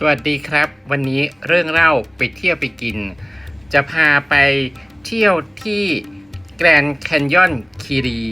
สวัสดีครับ วันนี้เรื่องเล่าไปเที่ยวไปกิน จะพาไปเที่ยวที่แกรนด์แคนยอนคีรี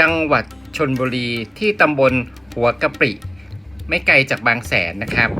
จังหวัดชนบุรีที่ตำบลหัวกะปริ ไม่ไกลจากบางแสนนะครับ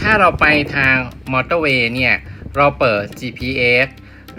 ถ้าเราไปทางมอเตอร์เวย์เนี่ย เราเปิด GPS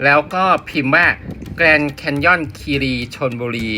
แล้วก็พิมพ์ว่าแกรนด์แคนยอนคีรีชนบุรี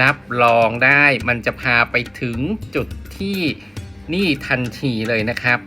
รับรองได้มันจะพาไปถึงจุดที่นี่ทันทีเลยนะครับ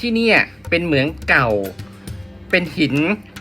ที่นี่เป็นเหมืองเก่า เป็นหิน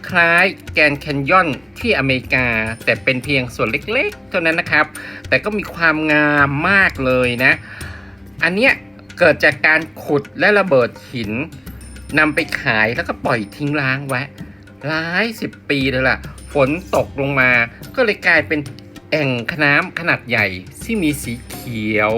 คล้ายแกนแคนยอนที่อเมริกา แต่เป็นเพียงส่วนเล็กๆ เท่านั้นนะครับ แต่ก็มีความงามมากเลยนะ อันเนี้ยเกิดจากการขุดและระเบิดหินนำไปขายแล้วก็ปล่อยทิ้งร้างไว้หลายสิบปีเลยล่ะ ฝนตกลงมา ก็เลยกลายเป็นแอ่งน้ำขนาดใหญ่ที่มีสีเขียว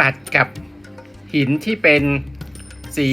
ตัดกับหินที่เป็นสี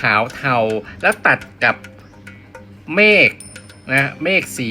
ขาวเทาแล้วตัดกับเมฆนะเมฆสี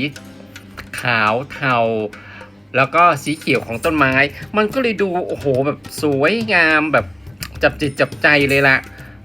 ขาวเทา แล้วก็สีเขียวของต้นไม้ มันก็เลยดูโอ้โหแบบสวยงามแบบจับจิตจับใจเลยละ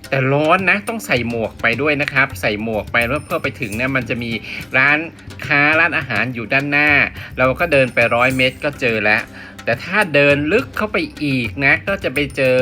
แต่ร้อนนะต้องใส่หมวกไปด้วยนะครับ ใส่หมวกไปแล้วเพื่อไปถึงเนี่ยมันจะมีร้านค้าร้านอาหารอยู่ด้านหน้า เราก็เดินไปร้อยเมตรก็เจอแล้ว แต่ถ้าเดินลึกเข้าไปอีกนะ ก็จะไปเจอ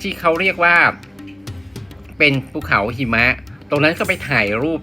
ที่เขาเรียกว่า เป็นภูเขาหิมะ ตรงนั้นก็ไปถ่ายรูป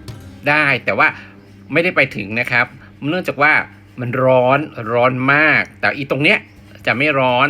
ได้แต่ว่าไม่ได้ไปถึงนะครับ เนื่องจากว่ามันร้อนร้อนมาก แต่อีตรงเนี้ยจะไม่ร้อน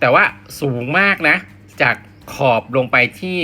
แต่ว่าสูงมากนะ จากขอบลงไปที่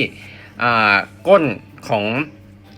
อ่าก้นของ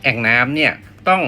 แอ่งน้ำเนี่ยต้อง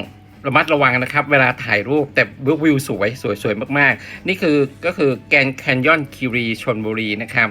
ระมัดระวังนะครับ เวลาถ่ายรูปแต่วิวสวยสวยสวยมาก ๆ นี่คือก็คือแกนแคนยอนคิรีชนบุรีนะครับ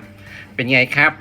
เป็นไงครับ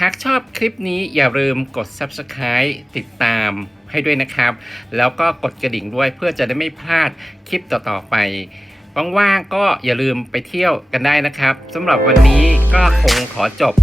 หากชอบคลิปนี้อย่าลืมกด Subscribe ติดตามให้ด้วยนะครับ แล้วก็กดกระดิ่งด้วยเพื่อจะได้ไม่พลาดคลิปต่อๆไปว่างๆก็อย่าลืมไปเที่ยวกันได้นะครับสำหรับวันนี้ก็คงขอจบ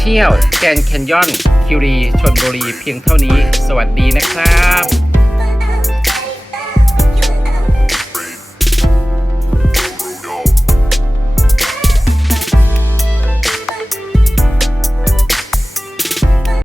เที่ยวแกรนแคนยอนคิรีชนบุรีเพียงเท่านี้ สวัสดีนะครับ